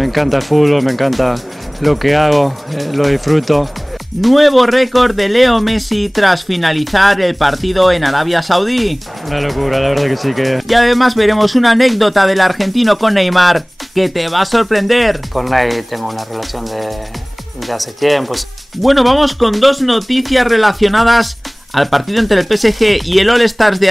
me encanta el fútbol, me encanta lo que hago, eh, lo disfruto. Nuevo récord de Leo Messi tras finalizar el partido en Arabia Saudí. Una locura, la verdad que sí que... Y además veremos una anécdota del argentino con Neymar que te va a sorprender. Con Ney tengo una relación de, de hace tiempo. Bueno, vamos con dos noticias relacionadas al partido entre el PSG y el All Stars de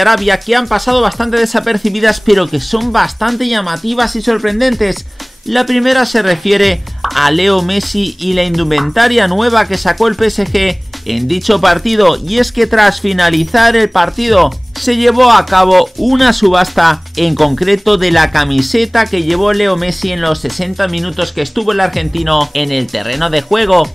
Arabia que han pasado bastante desapercibidas pero que son bastante llamativas y sorprendentes. La primera se refiere a Leo Messi y la indumentaria nueva que sacó el PSG en dicho partido y es que tras finalizar el partido se llevó a cabo una subasta en concreto de la camiseta que llevó Leo Messi en los 60 minutos que estuvo el argentino en el terreno de juego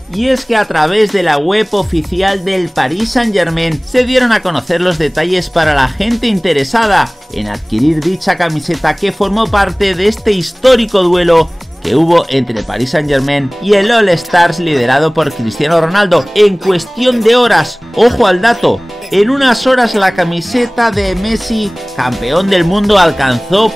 y es que a través de la web oficial del Paris Saint Germain se dieron a conocer los detalles para la gente interesada en adquirir dicha camiseta que formó parte de este histórico duelo que hubo entre Paris Saint Germain y el All Stars liderado por Cristiano Ronaldo en cuestión de horas. Ojo al dato, en unas horas la camiseta de Messi, campeón del mundo, alcanzó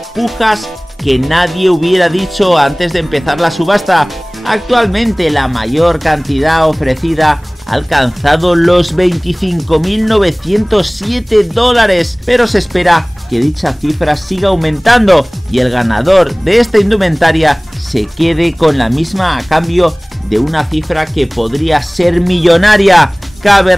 pujas que nadie hubiera dicho antes de empezar la subasta. Actualmente la mayor cantidad ofrecida ha alcanzado los 25.907 dólares, pero se espera que dicha cifra siga aumentando y el ganador de esta indumentaria se quede con la misma a cambio de una cifra que podría ser millonaria. Cabe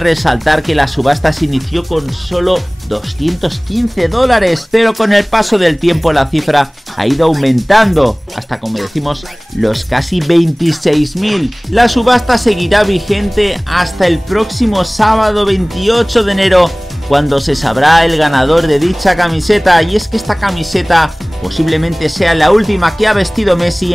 resaltar que la subasta se inició con solo 215 dólares, pero con el paso del tiempo la cifra ha ido aumentando hasta, como decimos, los casi 26.000. La subasta seguirá vigente hasta el próximo sábado 28 de enero cuando se sabrá el ganador de dicha camiseta y es que esta camiseta posiblemente sea la última que ha vestido Messi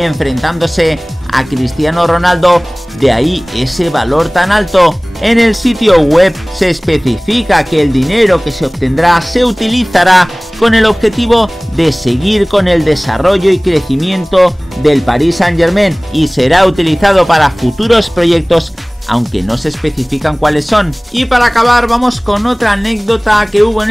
enfrentándose a Cristiano Ronaldo, de ahí ese valor tan alto. En el sitio web se especifica que el dinero que se obtendrá se utilizará con el objetivo de seguir con el desarrollo y crecimiento del Paris Saint Germain y será utilizado para futuros proyectos aunque no se especifican cuáles son. Y para acabar vamos con otra anécdota que hubo en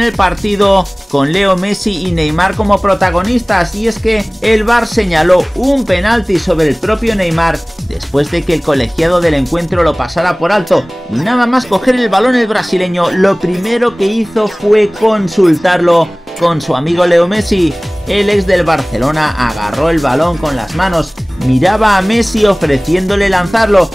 el partido con Leo Messi y Neymar como protagonistas y es que el VAR señaló un penalti sobre el propio Neymar después de que el colegiado del encuentro lo pasara por alto y nada más coger el balón el brasileño lo primero que hizo fue consultarlo con su amigo Leo Messi. El ex del Barcelona agarró el balón con las manos, miraba a Messi ofreciéndole lanzarlo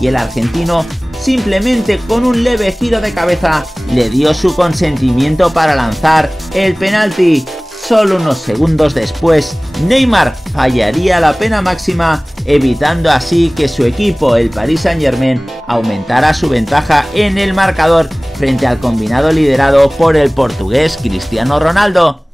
y el argentino simplemente con un leve giro de cabeza le dio su consentimiento para lanzar el penalti. Solo unos segundos después, Neymar fallaría la pena máxima, evitando así que su equipo, el Paris Saint Germain, aumentara su ventaja en el marcador frente al combinado liderado por el portugués Cristiano Ronaldo.